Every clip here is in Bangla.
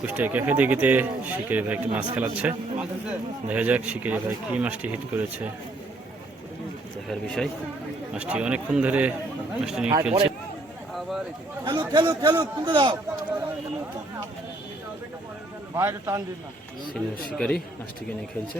কুষ্টিয়া ক্যাফে দিঘিতে শিকারি ভাই একটি মাছ খেলাচ্ছে। দেখা যাক শিকারি ভাই কি মাছটি হিট করেছে। দেখার বিষয় মাছটি অনেকক্ষণ ধরে মাছটি নিয়ে খেলছে। শিকারি মাছটিকে নিয়ে খেলছে।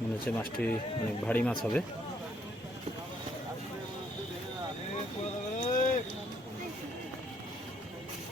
মনে হচ্ছে মাছটি অনেক ভারী মাছ হবে।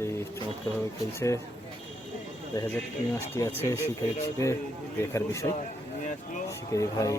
শিকারি চমৎকারভাবে খেলছে। দেখা যাক কি মাছটি আছে শিকারি ছিপে দেখার বিষয়। শিকারি ভাই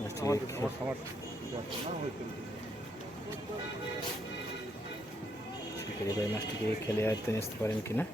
মাছটি শিকারি ভাই মাছটিকে খেলে আয়ত্তে নিয়ে আসতে পারেন কিনা।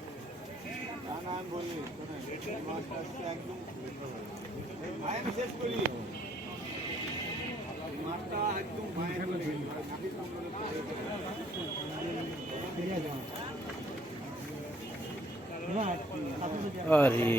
আরে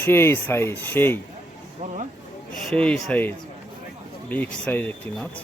সেই সাইজ সেই। সেই সাইজ বিগ সাইজ একটি মাছ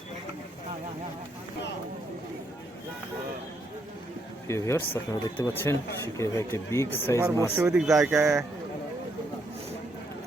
ভিউয়ার্স আপনারা দেখতে পাচ্ছেন শিখে ভাই একটি বিগ সাইজ মাছ জায়গায়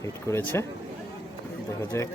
হিট করেছে। দেখা যাক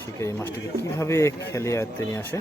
শিকারি মাছটিকে কীভাবে খেলে আয়ত্তে নিয়ে আসে।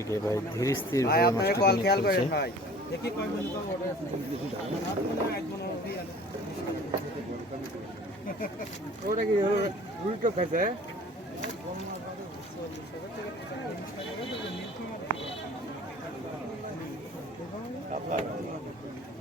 শিকারি ভাই ধীর স্থির ওটা কি উল্টো খাইছে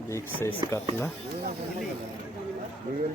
বিগ সাইজ কাতলা। ওটা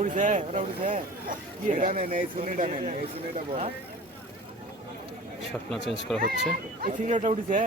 উড়িছে ওটা উড়িছে ছাকনা চেঞ্জ করা হচ্ছে। এই সিনিটা উড়িছে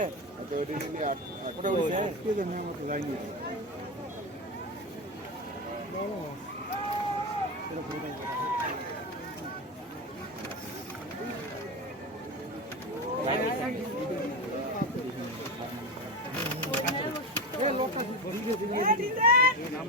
ওটা উড়িছে কি জানি আমার লাইন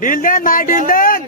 ডিল দেন নাই ডিল দেন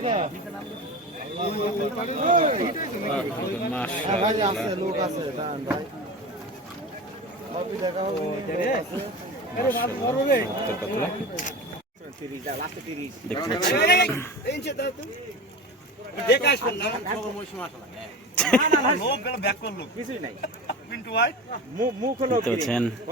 দেখা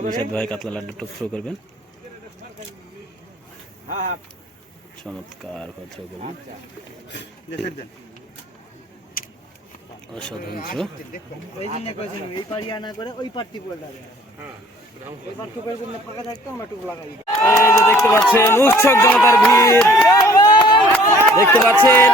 নিষাদ ভাই? কাতলা লাড্ডু করবেন। হ্যাঁ চমৎকার হ্যাঁ অসাধারণ যে দেখতে পাচ্ছেন উৎসব জনতার ভিড়। দেখতে পাচ্ছেন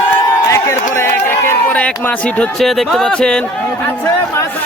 একের পর এক, একের পর এক, মাছ হিট হচ্ছে, দেখতে পাচ্ছেন।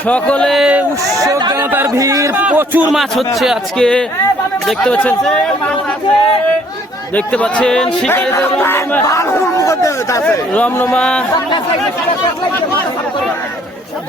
সকলে উৎসব, জনতার ভিড়, প্রচুর মাছ হচ্ছে আজকে। দেখতে পাচ্ছেন দেখতে পাচ্ছেন, শিকারীদের রমরমা রমরমা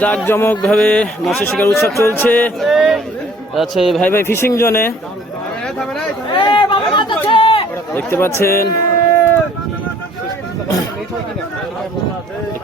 জাঁকজমক ভাবে মৎস্য শিকার উৎসব চলছে। আচ্ছা ভাই ভাই ফিশিং জোনে দেখতে পাচ্ছেন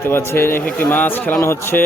দেখতে পাচ্ছেন একটি মাছ খেলানো হচ্ছে।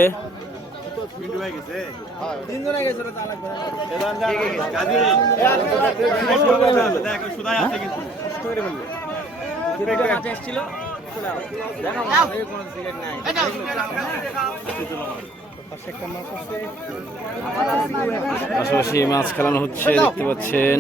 পাশাপাশি মাছ খেলানো হচ্ছে দেখতে পাচ্ছেন।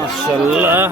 মাশাল্লাহ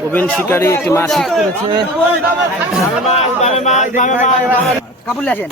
প্রবীণ শিকারী একটি মাছ হিট করেছে। কাপড় আসেন।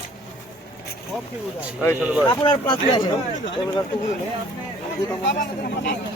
কাপড় আর প্লাস আসেন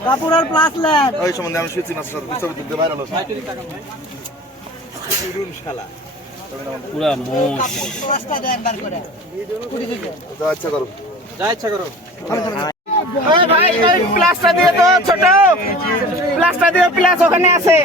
কাপড় আর প্লাস লেন। ওই সম্বন্ধে আমি শুয়েছি মাস্টার বিশ্ববিদ্যালয়ে বাইরে আলো। পুরা মোষ। প্লাসটা দেন বার করে। কুড়ি দিকে যা ইচ্ছা করো। প্লাসটা দিয়ে তো ছোট। প্লাসটা দিয়ে প্লাস ওখানে আছে।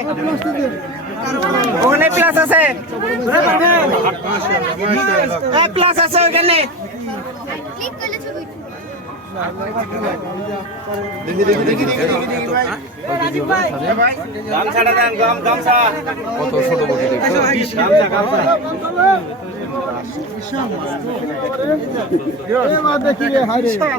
ওখানে প্লাস আছে। হ্যাঁ প্লাস আছে ওখানে ক্লিক করলে ছবি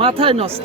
মাথায় নষ্ট।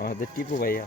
আমাদের টিপু ভাইয়া।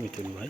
মিঠুন ভাই।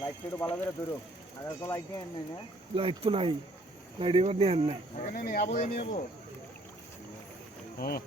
লাইট তো ভালো করে ধরো। আর তো লাইট নেই না। লাইট তো নাই। এবার নিয়ে আন হ্যাঁ,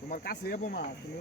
তোমার কাছে যাব মা তুমি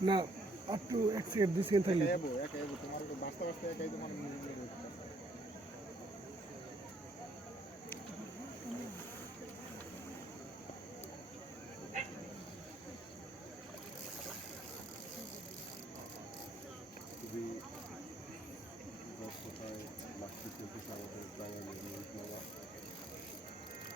না না একটু এক সেকেন্ড দুই সেকেন্ড থাকলে। যাব একা যাব তোমার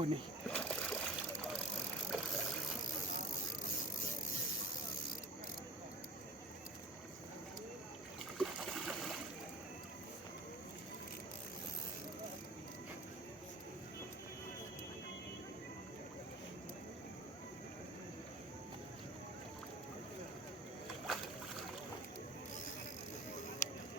Guni.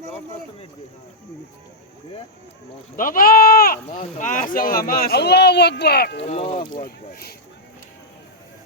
বাঁচতে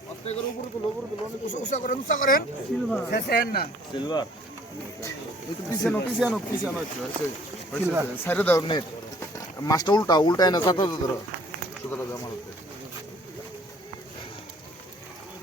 বাঁচতে একাই তোমার উঠবো নি। শেষেন না পিছিয়ে পিছিয়ে পিছিয়ে সাইডে দাও নেট। মাছটা উল্টা উল্টায় না যাতা তো ধরো। সুতরাং আমার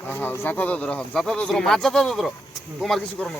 হ্যাঁ হ্যাঁ যাতা তো ধরো যাতা তো ধরো মাছ যাতা তো ধরো। তোমার কিছু করো না